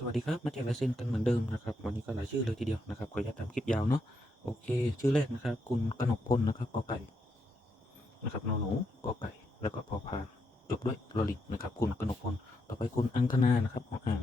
สวัสดีครับ มาแจกลายเซ็นกันเหมือนเดิมนะครับ วันนี้ก็หลายชื่อเลยทีเดียวนะครับขออนุญาตทำคลิปยาวเนาะโอเค ชื่อแรกนะครับ คุณกนกพลนะครับกอไก่นะครับนอหนูกอไก่ แล้วก็พอพานจบด้วยลอลิงนะครับ คุณกนกพลต่อไปคุณอังคณานะครับออ่าง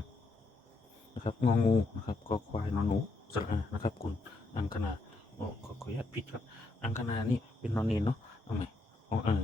นะครับงองูนะครับกอควายนอหนูสระอานะครับ คุณอังคณาโอ้ขอขออนุญาตผิดครับ อังคณานี่เป็นนอนเนนเนาะเอาใหม่ออ่าง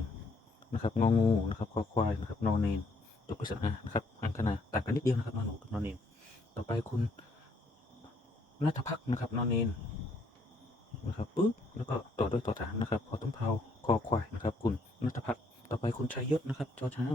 นะครับงองูนะครับกอควายนะครับนอนเนนจบด้วยสระอานะครับอังคณาต่างกันนิดเดียวนะครับนอหนูกับนอนเนน ต่อไปคุณนัทพักษ์นะครับ นอนเนนนะครับปึ๊บแล้วก็ต่อด้วยต่อฐานนะครับพอต้นเผาคอควายนะครับ คุณนัทพักษ์ต่อไปคุณชัยยศนะครับจอช้าง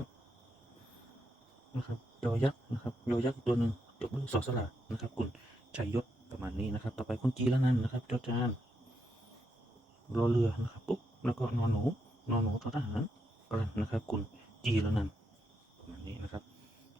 นะครับยอยักษ์นะครับยอยักษ์ตัวหนึ่งจบด้วยสอสลานะครับ คุณชัยยศประมาณนี้นะครับ ต่อไปคุณจีละนันนะครับจอจานรอเรือนะครับปุ๊บแล้วก็นอนหนูนอนหนูทอทหารกันนะครับ คุณจีละนันประมาณนี้นะครับ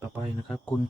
ต่อไปนะครับ คุณ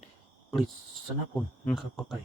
กฤษณพลนะครับก็ไก่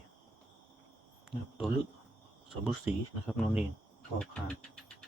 นะครับตัวลึกสบุศรีนะครับนอนเนนพอพาน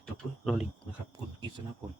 จบด้วยรอลิงนะครับ คุณกฤษณพล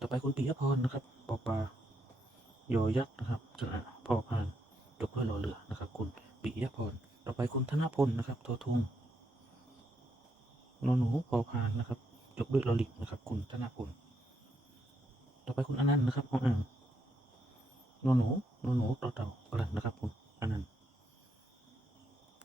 ต่อไปคุณปิยพรนะครับปอปลายอยักษ์นะครับสระพอพานจบด้วยรอเรือนะครับ คุณปิยพรต่อไปคุณธนพลนะครับทอทงนอนหนูพอพานนะครับจบด้วยรอลิงนะครับ คุณธนพลต่อไปคุณอนันต์นะครับอ่างหนูหนูหนูหนูต่อเต่ากระนะครับคุณอันนั้น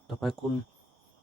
ต่อ ไปคุณ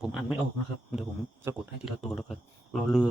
ผมอ่านไม่ออกนะครับ เดี๋ยวผมสะกดให้ทีละตัวแล้วกันรอเรือ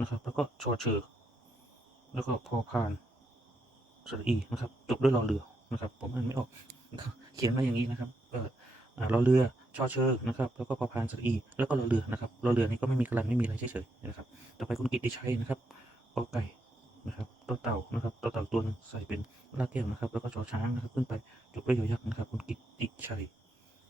นะครับ แล้วก็ชอเชอแล้วก็พอพานสระอีนะครับ จบด้วยรอเรือนะครับ ผมอ่านไม่ออก เขียนมาอย่างนี้นะครับก็อ่ารอเรือชอเชอนะครับ แล้วก็พอพานสระอี แล้วก็รอเรือนะครับรอเรือนี่ก็ไม่มีกระลันไม่มีอะไรเฉยๆนะครับ ต่อไปคุณกิติชัยนะครับกอไก่นะครับตัวเต่านะครับตัวเต่าตัวหนึงใส่เป็นรากแก้วนะครับ แล้วก็ชอช้างนะครับ ขึ้นไปจบด้วยยอยักษ์นะครับ คุณกิติชัย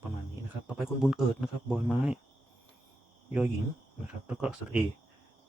ประมาณนี้นะครับ ต่อไปคุณบุญเกิดนะครับบอยไม้ยอหญิงนะครับ แล้วก็สระเอ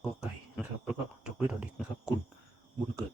กอไก่นะครับ แล้วก็จบด้วยดอเด็กนะครับ คุณบุญเกิด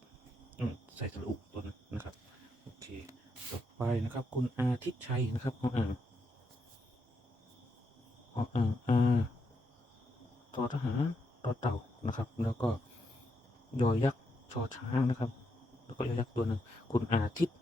ใส่สระอุตัวนึงนะครับโอเคต่อไปนะครับ คุณอาทิตย์ชัยนะครับออ่างออ่างอาทอทหารต่อเต่านะครับ แล้วก็ยอยักษ์ชอช้างนะครับ แล้วก็ยอยักษ์ตัวหนึ่งคุณอาทิตย์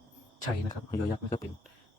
ชัยนะครับยอยักษ์นี่ก็เป็น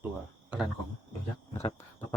ตัวกระดานของยอยักษ์นะครับ ต่อไป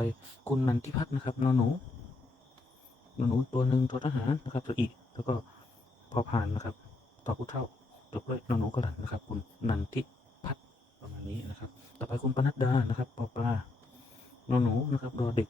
คุณนันทิพัฒน์นะครับนอนหนูนอนหนูตัวหนึ่งทอทหารนะครับตัวอีแล้วก็พอผ่านนะครับต่อผู้เท่าจบด้วยนอนหนูกระดานนะครับ คุณนันทิพัฒน์ประมาณนี้นะครับ ต่อไปคุณปนัดดานะครับปอปลานอนหนูนะครับดอเด็ก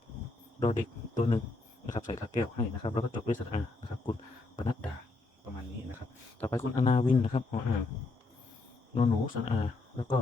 ดอเด็กตัวหนึ่งนะครับใส่ตาแก้วให้นะครับแล้วก็จบด้วยสระอานะครับ คุณปนัดดาประมาณนี้นะครับ ต่อไปคุณอนาวินนะครับหออ่างนอนหนูสระอาแล้วก็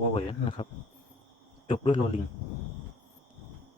วอแหวนนะครับ จบด้วยโรลิง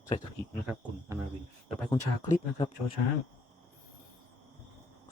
ใส่ตะกี้นะครับ คุณอนาวิน ต่อไปคุณชาคลิปนะครับชอช้าง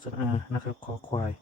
สระอานะครับคอควาย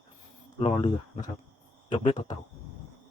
รอเรือนะครับ จบด้วยต่อเต่า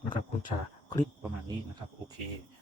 นะครับ คุณชาคลิปประมาณนี้นะครับ โอเค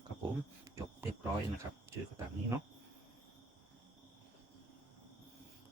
ครับผมจบเรียบร้อยนะครับชื่อก็ตามนี้เนาะ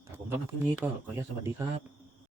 ครับผมสำหรับคลิปนี้ก็ขออนุญาตสวัสดีครับ